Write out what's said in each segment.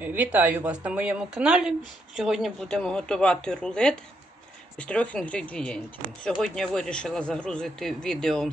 Вітаю вас на моєму каналі. Сьогодні будемо готувати рулет з трьох інгредієнтів. Сьогодні я вирішила загрузити відео,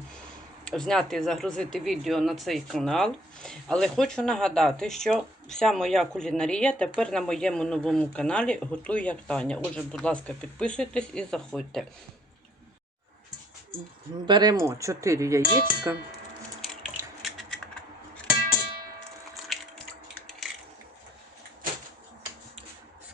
зняти і загрузити відео на цей канал. Але хочу нагадати, що вся моя кулінарія тепер на моєму новому каналі готую як Таня. Отже, будь ласка, підписуйтесь і заходьте. Беремо 4 яєчка.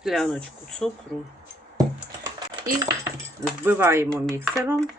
Скляночку цукру і збиваємо міксером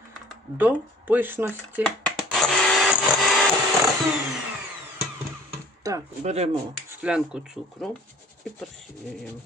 до пишності. Так, беремо склянку цукру і просіюємо.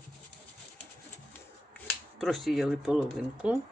Просіяли половинку.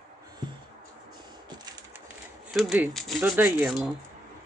Сюди додаємо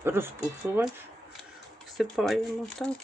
розпушувач, всипаємо так.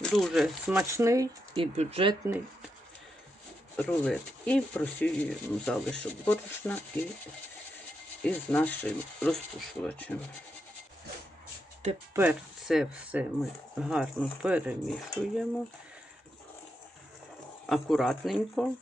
Дуже смачний і бюджетний рулет. І просіюємо залишок борошна і, із нашим розпушувачем. Тепер це все ми гарно перемішуємо акуратненько,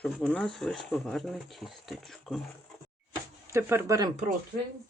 щоб у нас вийшло гарне тістечко. Тепер беремо противень,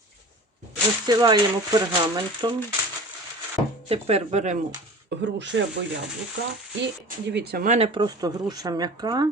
застилаємо пергаментом. Тепер беремо груші або яблука. І дивіться, в мене просто груша м'яка,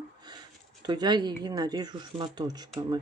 то я її наріжу шматочками.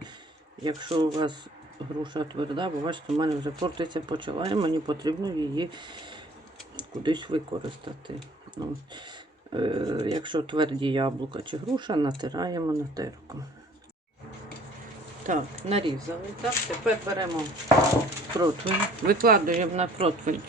Якщо у вас груша тверда, бо бачите, у мене вже портиться почала, і мені потрібно її кудись використати. Ну, е, Якщо тверді яблука чи груша, натираємо на терку. Так, нарізали. Так, тепер беремо противень, викладуємо на противень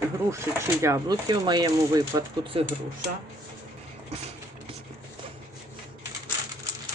груші чи яблуки. В моєму випадку це груша.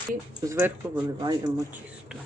І зверху виливаємо тісто.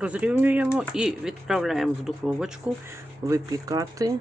Розрівнюємо і відправляємо в духовочку випікати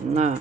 на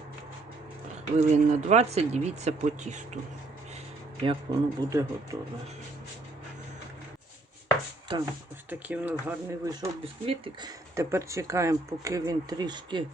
хвилин на 20, дивіться по тісту, як воно буде готове. Так, ось такий у нас гарний вийшов бісквітик. Тепер чекаємо, поки він трішки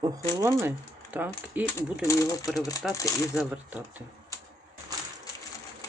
охолоне, так, і будемо його перевертати і завертати.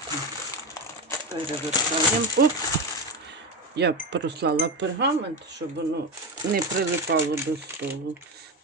Так, перевертаємо. Оп! Я прослала пергамент, щоб воно не прилипало до столу.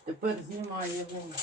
Тепер знімаємо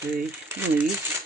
цей низ,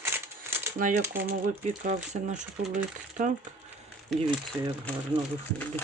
на якому випікався наш рулет. Так, дивіться, як гарно виходить.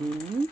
Угу.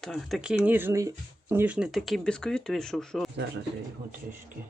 Так, такий ніжний, ніжний такий бісквіт вийшов, що зараз я його трішки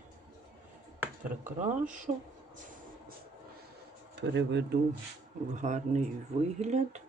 прикрашу переведу в гарний вигляд.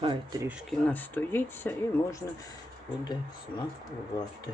Хай трішки настоїться і можна буде смакувати.